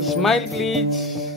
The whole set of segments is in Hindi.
Smile please.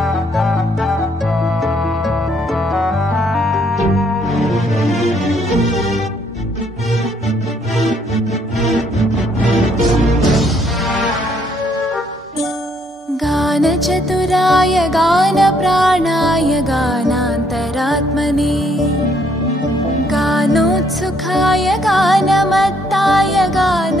गानोत्सुखाय गानमत्ताय गान।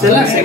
Jelas, ya,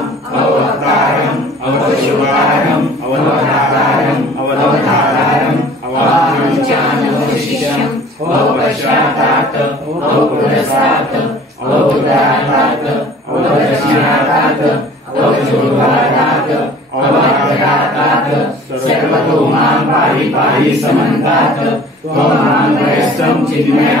तो माँ पाहि पाहि समन्तात त्वमां वयस्तं चिन्मया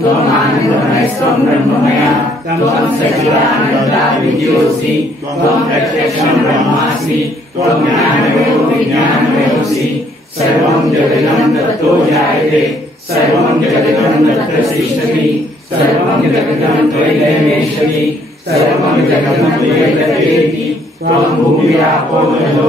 त्वमानन्दमयस्तं ब्रह्ममया। त्वं सचिदानन्दा विद्योऽसि त्वं प्रत्यक्षं ब्रह्मासि, त्वं ज्ञानवयो विज्ञानवयोऽसि सर्वं जगदं तत्तो जायते, सर्वं जगदं तत्र तिष्ठति सर्वं जगदं त्वयि सर्वं जगदं त्वयि त्वं भूमिरापो नलो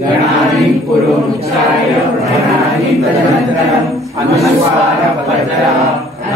गणानिं पुरोमुच्चाय गणानिं तदनन्तरम् अनुस्वारपतया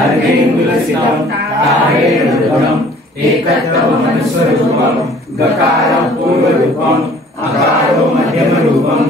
अर्घेन विलसितं कारेण रुदम् एकत्वम अनुस्वरूपम् गकारं पूर्वरूपम्, अकारो मध्यमरूपम्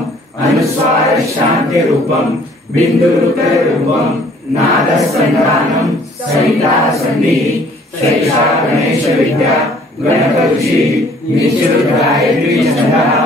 अनुस्वार शान्तिरूपम् बिन्दुरुतरूपम् नादसन्धानम् सहिता सन्धिः शैषा गणेशविद्या गणकऋषि निश्चरुद्राय त्रिचन्द्रः।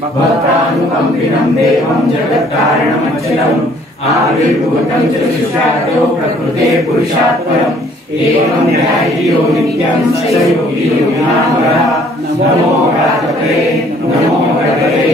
भक्तानुकम्पिनं देवं जगत्कारणमचलम् आविर्भूतं च शिष्यातो प्रकृते पुरुषात् परम् एवं न्यायियो नित्यं स योगी योगिनामरः नमो व्यातपते नमो भगवते,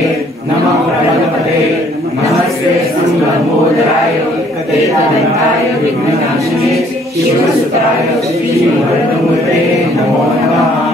नमो प्रबलपते नमस्ते संलम्बोदराय कथेतदन्ताय विघ्ननाशिने शिवसुताय श्रीवर्धमूर्ते नमो नमः।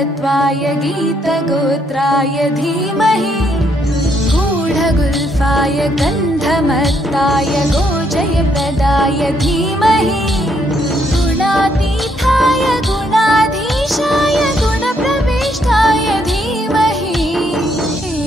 गीततत्त्वाय गीतगोत्राय धीमहि। गूढगुल्फाय गन्धमत्ताय गोजयप्रदाय धीमहि। गुणातीताय गुणाधीशाय गुणप्रविष्टाय धीमहि।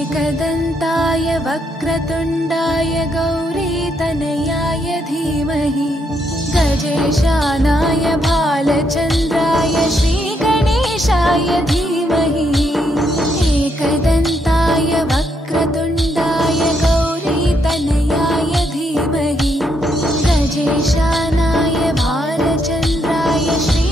एकदन्ताय वक्रतुण्डाय गौरीतनयाय धीमहि। गजेशानाय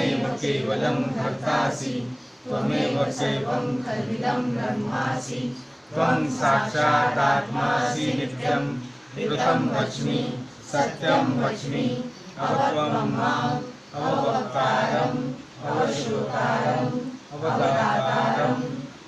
त्वमेव केवलं कर्तासि त्वमेव केवलं खल्विदं ब्रह्मासि। त्वं साक्षादात्मासि नित्यं कृतं वच्मि, सत्यं वच्मि। अवत्वं माम् अववक्तारम् अवश्रोतारम् अवदातारम्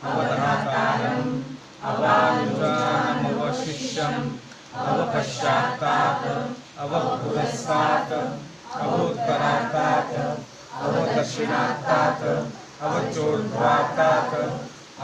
अवधातारम् अवानुजानमवशिष्यम् अवपश्चात्तात् अवपुरस्तात् अवदक्षिणात्तात् अवचोर्ध्वात्तात्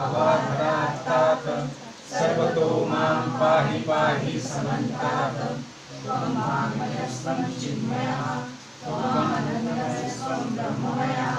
अवाधरात्तात् सर्वतो माँ पाहि पाहि समन्तात्। त्वं मामयस्त्वं चिन्मयः, त्वं ब्रह्ममयः,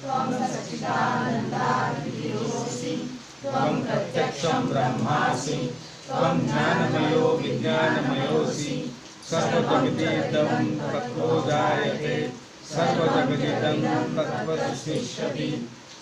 त्वं सच्चिदानन्दादियोऽसि त्वं प्रत्यक्षं ब्रह्मासि, त्वं ज्ञानमयो विज्ञानमयोऽसि सर्वजगदिदं तत्त्वो जायते। सर्वजगदिदं तत्त्वशिष्यति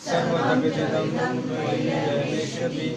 सर्वजगदिदं त्वयि जनिष्यति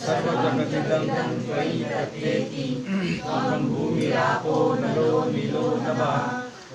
सर्वजगदिदं त्वयि भूमिरापो नलो नीलो नभः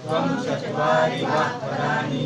त्वं चत्वारि वाक्पराणि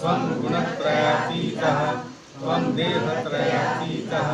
त्वं गुणत्रयातीतः। त्वं देहत्रयातीतः।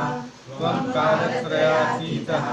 त्वं कालत्रयातीतः।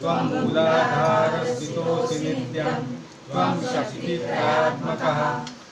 त्वं मूलाधारस्थितोऽसि नित्यं त्वं शक्तित्रयात्मकः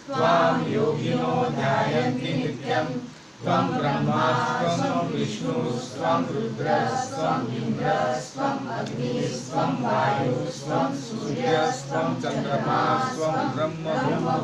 त्वां योगिनो ध्यायन्ति नित्यं। त्वं ब्रह्मास्त्वं विष्णुस्त्वं रुद्रस्त्वम् इन्द्रस्त्वम् अग्निस्त्वं वायुस्त्वं सूर्यस्त्वं चन्द्रमास्त्वं ब्रह्म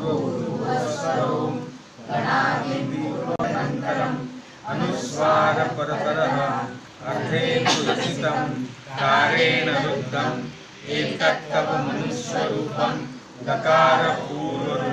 भूर्भुवस्वरोम् गणादिपूर्वनन्तरम् अनुस्वारपरतरः लसितं कारेण रुद्धम्। एतत्तव मनुष्यरूपं दकारपूर्वरूपम्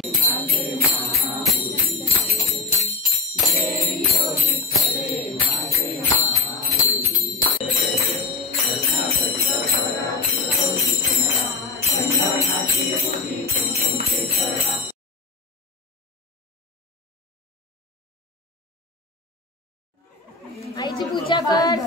आईची पूजा कर.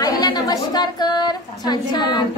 आईला नमस्कार कर. छान छान.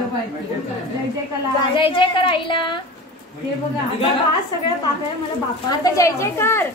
जय जय कर आईला. हे बघा आता बास सगळ्या पाकळ्या मला बापा आता जय जय कर.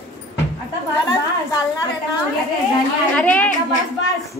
आता बास बास. चालणार आहे ना? अरे. बास बास.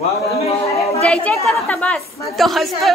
जय जय कर आता बस. तो हसतो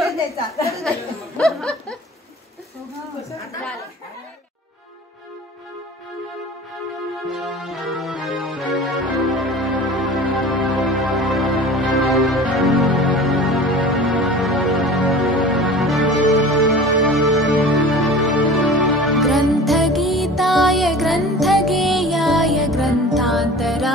Dale.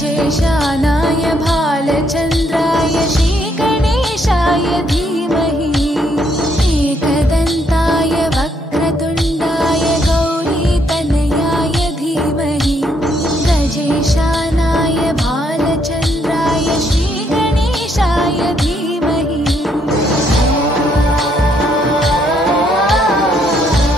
जेषानाय बालचन्द्र